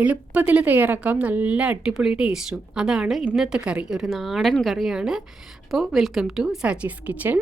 എളുപ്പത്തിൽ തയ്യാറാക്കാം. നല്ല അടിപൊളി ടേസ്റ്റും. അതാണ് ഇന്നത്തെ കറി. ഒരു നാടൻ കറിയാണ്. അപ്പോൾ വെൽക്കം ടു സാച്ചിസ് കിച്ചൺ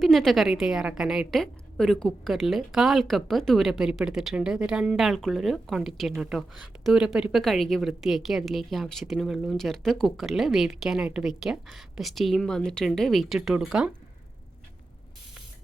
പിന്നത്തെ കറി തയ്യാറാക്കാനായിട്ട് ഒരു കുക്കറിൽ കാൽ കപ്പ് തൂരപ്പരിപ്പ് എടുത്തിട്ടുണ്ട്. ഇത് രണ്ടാൾക്കുള്ളൊരു ക്വാണ്ടിറ്റി ആണ് കേട്ടോ. തൂരപ്പരിപ്പ് കഴുകി വൃത്തിയാക്കി അതിലേക്ക് ആവശ്യത്തിന് വെള്ളവും ചേർത്ത് കുക്കറിൽ വേവിക്കാനായിട്ട് വെക്കുക അപ്പോൾ സ്റ്റീം വന്നിട്ടുണ്ട്. വെയിറ്റ് ഇട്ട് കൊടുക്കാം.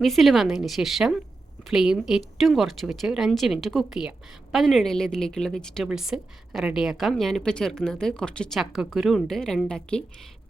വിസിൽ വന്നതിന് ശേഷം ഫ്ലെയിം ഏറ്റവും കുറച്ച് വെച്ച് ഒരു അഞ്ച് മിനിറ്റ് കുക്ക് ചെയ്യാം. അപ്പോൾ അതിനിടയിൽ ഇതിലേക്കുള്ള വെജിറ്റബിൾസ് റെഡിയാക്കാം. ഞാനിപ്പോൾ ചേർക്കുന്നത് കുറച്ച് ചക്കക്കുരു ഉണ്ട് രണ്ടാക്കി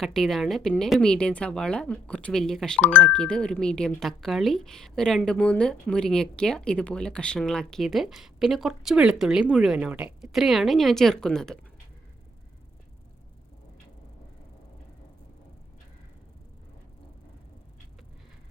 കട്ട് ചെയ്താണ്. പിന്നെ ഒരു മീഡിയം സവാള കുറച്ച് വലിയ കഷ്ണങ്ങളാക്കിയത് ഒരു മീഡിയം തക്കാളി രണ്ട് മൂന്ന് മുരിങ്ങയ്ക്ക ഇതുപോലെ കഷ്ണങ്ങളാക്കിയത്. പിന്നെ കുറച്ച് വെളുത്തുള്ളി മുഴുവനോടെ ഇത്രയാണ് ഞാൻ ചേർക്കുന്നത്.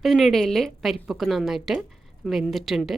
ഇതിനിടയിൽ പരിപ്പൊക്കെ നന്നായിട്ട് വെന്തിട്ടുണ്ട്.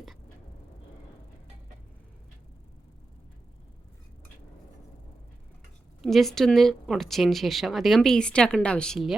ജസ്റ്റ് ഒന്ന് ഉടച്ചതിന് ശേഷം അധികം പേസ്റ്റ് ആക്കേണ്ട ആവശ്യമില്ല.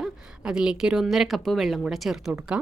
അതിലേക്ക് ഒരു ഒന്നര കപ്പ് വെള്ളം കൂടെ ചേർത്ത് കൊടുക്കാം.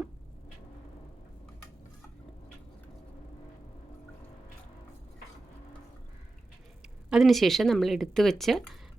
അതിനുശേഷം നമ്മൾ എടുത്തു വെച്ച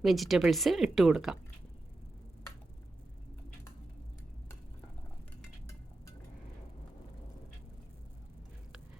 വെജിറ്റബിൾസ് ഇട്ട് കൊടുക്കാം.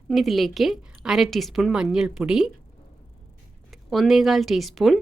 ഇനി ഇതിലേക്ക് അര ടീസ്പൂൺ മഞ്ഞൾപ്പൊടി ഒന്നേകാൽ ടീസ്പൂൺ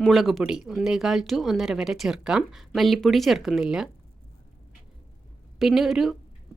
മുളക് പൊടി ഒന്നേകാൽ ടു ഒന്നര വരെ ചേർക്കാം. മല്ലിപ്പൊടി ചേർക്കുന്നില്ല. പിന്നെ ഒരു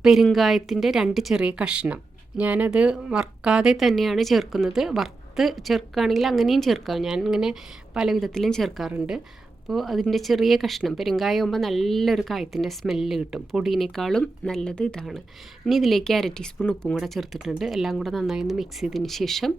പെരുങ്കായത്തിന്റെ രണ്ട് ചെറിയ കഷ്ണം. ഞാനത് വറുക്കാതെ തന്നെയാണ് ചേർക്കുന്നത്. വറുത്ത് ചേർക്കുകയാണെങ്കിൽ അങ്ങനെയും ചേർക്കാം. ഞാൻ ഇങ്ങനെ പല വിധത്തിലും ചേർക്കാറുണ്ട്. അപ്പോൾ അതിന്റെ ചെറിയ കഷ്ണം പെരുങ്കായമാകുമ്പോൾ നല്ലൊരു കായത്തിന്റെ സ്മെല്ല് കിട്ടും. പൊടിയേക്കാളും നല്ലത് ഇതാണ്. ഇനി ഇതിലേക്ക് അര ടീസ്പൂൺ ഉപ്പും കൂടെ ചേർത്തിട്ടുണ്ട്. എല്ലാം കൂടെ നന്നായി ഒന്ന് മിക്സ് ചെയ്തതിന് ശേഷം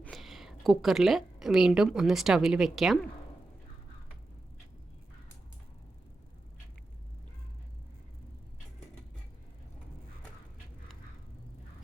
കുക്കറിൽ വീണ്ടും ഒന്ന് സ്റ്റവിൽ വെക്കാം.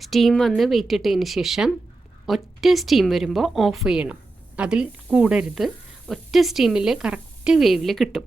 സ്റ്റീം വന്ന് വെയിറ്റ് ഇട്ടതിന് ശേഷം ഒറ്റ സ്റ്റീം വരുമ്പോൾ ഓഫ് ചെയ്യണം. അതിൽ കൂടരുത്. ഒറ്റ സ്റ്റീമിൽ കറക്റ്റ് വേവിൽ കിട്ടും.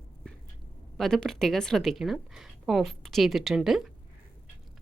അപ്പോൾ അത് പ്രത്യേകം ശ്രദ്ധിക്കണം. ഓഫ് ചെയ്തിട്ടുണ്ട്.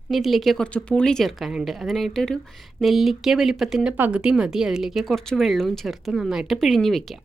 ഇനി ഇതിലേക്ക് കുറച്ച് പുളി ചേർക്കാനുണ്ട്. അതിനായിട്ടൊരു നെല്ലിക്ക വലിപ്പത്തിന്റെ പകുതി മതി. അതിലേക്ക് കുറച്ച് വെള്ളവും ചേർത്ത് നന്നായിട്ട് പിഴിഞ്ഞ് വെക്കാം.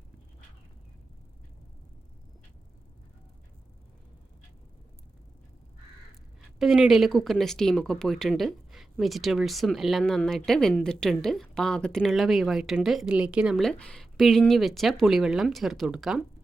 ഇതിനിടയിൽ കുക്കറിന്റെ സ്റ്റീമൊക്കെ പോയിട്ടുണ്ട്. വെജിറ്റബിൾസും എല്ലാം നന്നായിട്ട് വെന്തിട്ടുണ്ട്. പാകത്തിനുള്ള വേവായിട്ടുണ്ട്. ഇതിലേക്ക് നമ്മൾ പിഴിഞ്ഞ് വെച്ച പുളിവെള്ളം ചേർത്ത് കൊടുക്കാം.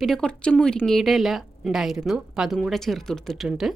പിന്നെ കുറച്ച് മുരിങ്ങയുടെ ഇല ഉണ്ടായിരുന്നു. അപ്പം അതും കൂടെ ചേർത്ത് കൊടുത്തിട്ടുണ്ട്.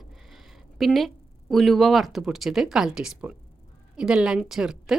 പിന്നെ ഉലുവ വറുത്ത് പൊടിച്ചത് കാൽ ടീസ്പൂൺ. ഇതെല്ലാം ചേർത്ത്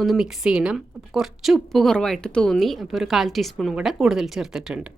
ഒന്ന് മിക്സ് ചെയ്യണം. കുറച്ച് ഉപ്പ് കുറവായിട്ട് തോന്നി. അപ്പോൾ ഒരു കാൽ ടീസ്പൂണും കൂടെ കൂടുതൽ ചേർത്തിട്ടുണ്ട്.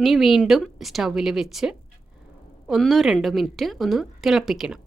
ഇനി വീണ്ടും സ്റ്റൗവിൽ വെച്ച് ഒന്നോ രണ്ടോ മിനിറ്റ് ഒന്ന് തിളപ്പിക്കണം.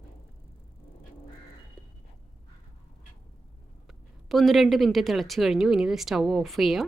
അപ്പോൾ ഒന്ന് രണ്ട് മിനിറ്റ് തിളച്ച് കഴിഞ്ഞു. ഇനി ഇത് സ്റ്റൗ ഓഫ് ചെയ്യാം.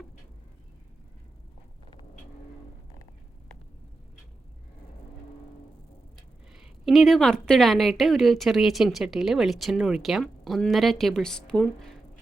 ഇനി ഇത് വറുത്തിടാനായിട്ട് ഒരു ചെറിയ ചിൻചട്ടിയിൽ വെളിച്ചെണ്ണ ഒഴിക്കാം. ഒന്നര ടേബിൾ സ്പൂൺ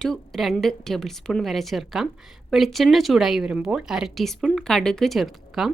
ടു രണ്ട് ടേബിൾ സ്പൂൺ വരെ ചേർക്കാം. വെളിച്ചെണ്ണ ചൂടായി വരുമ്പോൾ അര ടീസ്പൂൺ കടുക് ചേർക്കാം.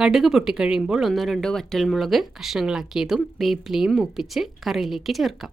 കടുക് പൊട്ടിക്കഴിയുമ്പോൾ ഒന്നോ രണ്ടോ വറ്റൽമുളക് കഷ്ണങ്ങളാക്കിയതും വേപ്പിലയും മൂപ്പിച്ച് കറിയിലേക്ക് ചേർക്കാം.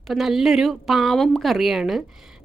അപ്പോൾ നല്ലൊരു പാവം കറിയാണ്.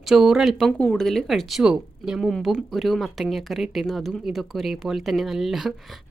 ചോറ് അല്പം കൂടുതൽ കഴിച്ചു പോകും ഞാൻ മുമ്പും ഒരു മത്തങ്ങക്കറി ഇട്ടിരുന്നു. അതും ഇതൊക്കെ ഒരേപോലെ തന്നെ നല്ല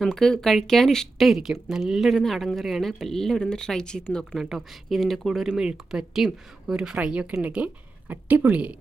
നമുക്ക് കഴിക്കാൻ ഇഷ്ടമായിരിക്കും നല്ലൊരു നാടൻ കറിയാണ്. അപ്പം എല്ലാവരും ഒന്ന് ട്രൈ ചെയ്ത് നോക്കണം കേട്ടോ. ഇതിന്റെ കൂടെ ഒരു മെഴുക്ക് പറ്റിയും ഒരു ഫ്രൈ ഒക്കെ ഉണ്ടെങ്കിൽ അടിപൊളിയായി.